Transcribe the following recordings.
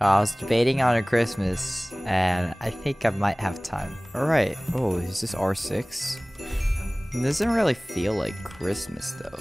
I was debating on a Christmas, and I think I might have time. Alright. Oh, is this R6? It doesn't really feel like Christmas, though.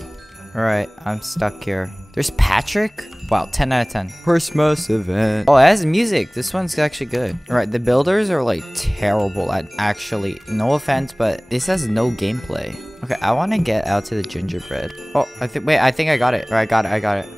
Alright, I'm stuck here. There's Patrick? Wow, 10 out of 10. Christmas event. Oh, it has music. This one's actually good. Alright, the builders are like terrible at actually, no offense, but this has no gameplay. Okay, I want to get out to the gingerbread. Oh, I think, wait, I think I got it. Alright, I got it, I got it.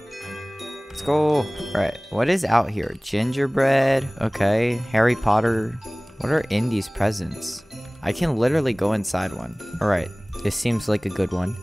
Let's go. Alright, what is out here? Gingerbread. Okay, Harry Potter. What are in these presents? I can literally go inside one. Alright, this seems like a good one.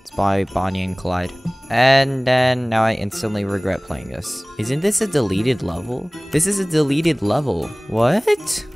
It's by Bonnie and Clyde. And then now I instantly regret playing this. Isn't this a deleted level? This is a deleted level. What?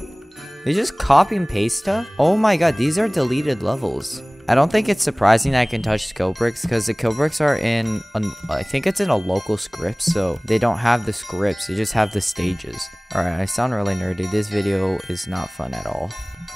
They just copy and paste stuff? Oh my god, these are deleted levels. I don't think it's surprising that I can touch skill bricks because the kill bricks are in, an, I think it's in a local script, so they don't have the scripts, they just have the stages. Alright, I sound really nerdy. This video is not fun at all.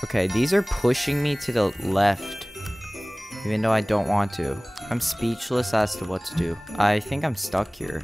Okay, these are pushing me to the left, even though I don't want to. I'm speechless as to what to do. I think I'm stuck here.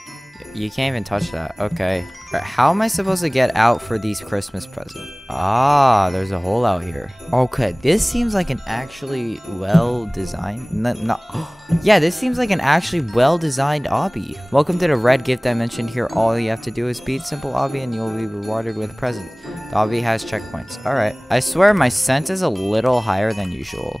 You can't even touch that. Okay. How am I supposed to get out for these Christmas presents? Ah, there's a hole out here. Okay, this seems like an actually well-designed... Yeah, this seems like an actually well-designed obby. Welcome to the red gift I mentioned here. All you have to do is beat simple obby and you'll be rewarded with presents. The obby has checkpoints. Alright. I swear my sense is a little higher than usual.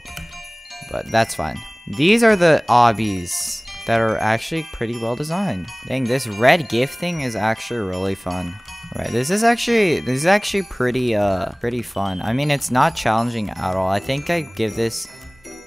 But that's fine. These are the obbies that are actually pretty well designed. Dang, this red gift thing is actually really fun. Right, this is actually this is actually pretty uh pretty fun. I mean, it's not challenging at all. I think I give this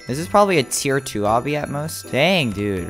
this is probably a tier 2 obby at most. Dang, dude.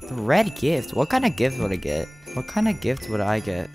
The red gift. What kind of gift would I get? What kind of gift would I get?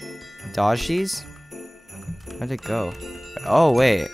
Dodge these? Where'd it go? Oh, wait.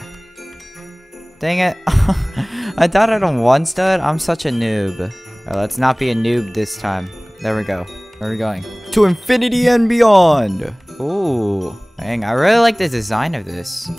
Dang it. I thought I'd on one stud. I'm such a noob. Right, let's not be a noob this time. There we go. Where are we going? To infinity and beyond! Ooh. Dang, I really like the design of this.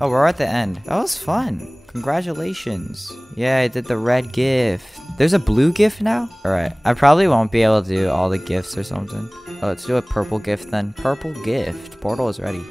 Oh, we're at the end. That was fun. Congratulations. Yeah, I did the red gift. There's a blue gift now? Alright, I probably won't be able to do all the gifts or something. Oh, let's do a purple gift then. Purple gift. Portal is ready.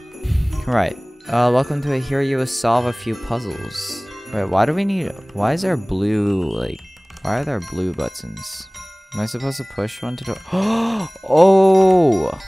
Right. Uh, welcome to a Here You Will Solve a Few Puzzles. Wait, why do we need... Why is there blue, like... Why are there blue buttons? Am I supposed to push one to do- Oh!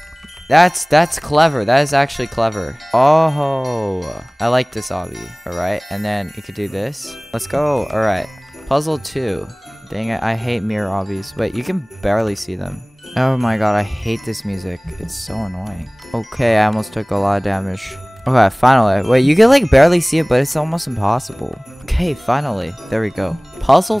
That's, that's clever. That is actually clever. Oh! I like this obby. Alright, and then you could do this. Let's go. Alright. Puzzle 2. Dang it, I hate mirror obbies. Wait, you can barely see them. Oh my god, I hate this music. It's so annoying. Okay, I almost took a lot of damage. Okay, finally. Wait, you can like barely see it, but it's almost impossible. Okay, finally. There we go. Puzzle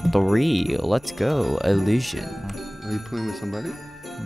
3. Let's go. Illusion. Are you playing with somebody?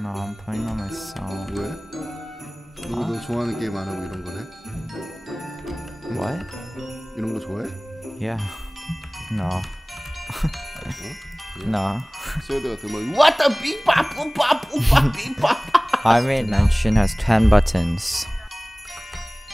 No, I'm playing by myself. 왜? 누구 너 좋아하는 게임 안 하고 이런 거래? What? 이런 거 좋아해? Yeah. No. no. 소여대 같은 거 What the beep bop boop bop boop bop beep bop Pirate Mansion has 10 buttons.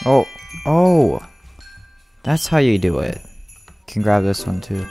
Oh. Oh. That's how you do it. Can grab this one too.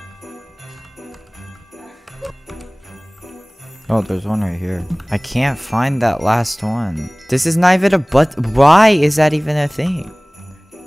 Oh, there's one right here. I can't find that last one. This is not even a but. Why is that even a thing?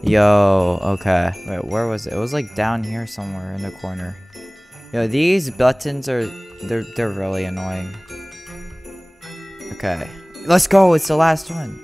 Yo, okay. Wait, where was it? It was like down here somewhere in the corner. Yo, these buttons are they're they're really annoying. Okay. Let's go. It's the last one.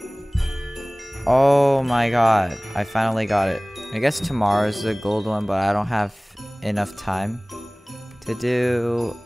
Oh my god. I finally got it. I guess tomorrow's the gold one, but I don't have enough time to do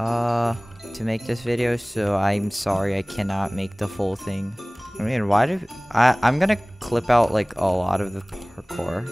uh to make this video, so I'm sorry I cannot make the full thing. I mean, why do I I'm to clip out like a lot of the parkour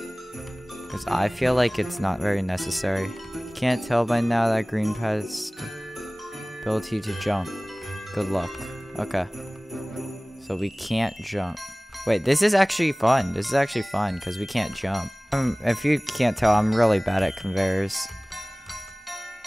cuz I feel like it's not very necessary. Can't tell by now that green has ability to jump. Good luck. Okay. So we can't jump. Wait, this is actually fun. This is actually fun because we can't jump. Um, if you can't tell, I'm really bad at conveyors.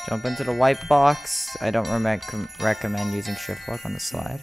Jump into the white box. I don't re recommend using shift lock on the slide.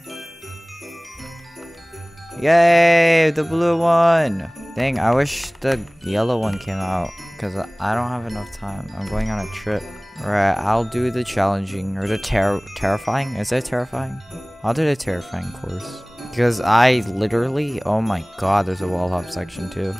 Yay! The blue one! Dang, I wish the yellow one came out. Because I don't have enough time. I'm going on a trip. Alright, I'll do the challenging or the ter terrifying. Is that terrifying? I'll do the terrifying course. Because I literally, oh my god, there's a wall hop section too.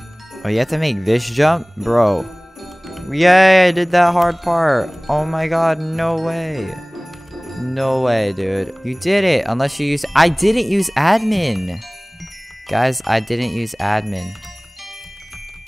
Oh, you have to make this jump? Bro. Yay, I did that hard part. Oh my god, no way. No way, dude. You did it, unless you use- I didn't use admin. Guys, I didn't use admin.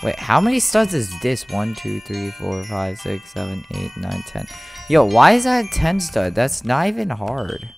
Wait, how many studs is this? 1, 2, 3, 4, 5, 6, 7, 8, 9, 10. Yo, why is that 10 stud? That's not even hard.